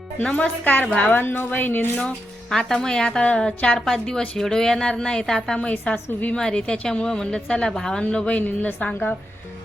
नमस्कार भावांनो बहिणींनो. आता मग आता चार पाच दिवस हेडो येणार नाही तर आता मग सासू बिमार आहे. त्याच्यामुळं म्हणलं चला भावांनो बहिणींना सांगा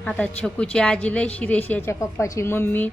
आता छकूची आजी लय शिरेश याच्या पप्पाची मम्मी.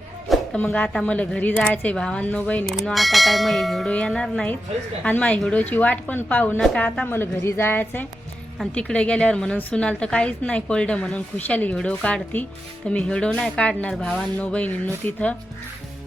तर मग आता मला घरी जायचं आहे भावांनो बहिणींनो. आता काय मग हेडो येणार नाहीत. आणि माझ्या हेडोची वाट पण पाहू नका. आता मला घरी जायचं आहे आणि तिकडे गेल्यावर म्हणून सुनाल तर काहीच नाही पडलं म्हणून खुशाली हेडो काढती. तर मी हेडो नाही काढणार भावांनो बहिणींनो तिथं.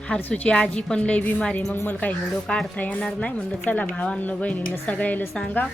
हारसूची आजी पण लय बिमारी आहे. मग मला काही हिडो काढता येणार नाही. म्हणलं चला भावांनो बहिणींना सगळ्याला सांगा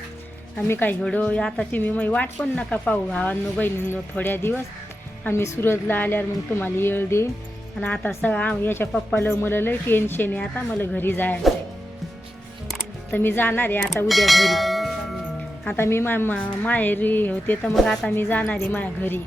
आम्ही काही हिडो आता तुम्ही मग वाट पण नका पाहू. भावांनो बहिणींनो थोड्या दिवस आम्ही सुरतला आल्यावर मग तुम्हाला येळ देईन. आणि आता सगळं याच्या पप्पाला मला लय टेन्शन आहे. आता मला घरी जायचं आहे तर मी जाणार आहे आता उद्या घरी. आता मी मा मा- माहेरी होते तर मग आता मी जाणार आहे माझ्या घरी.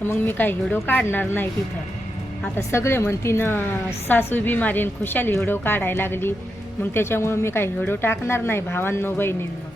तर मग मी काही हिडो काढणार नाही तिथं. आता सगळे म्हणतीन सासू बिमारी खुशाली हिडो काढायला लागली. मग त्याच्यामुळं मी काही हिडो टाकणार नाही भावांनो बहिणींनो.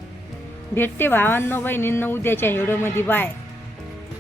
भेटते भावांनो बहिणींनो उद्याच्या हिडोमध्ये बाय.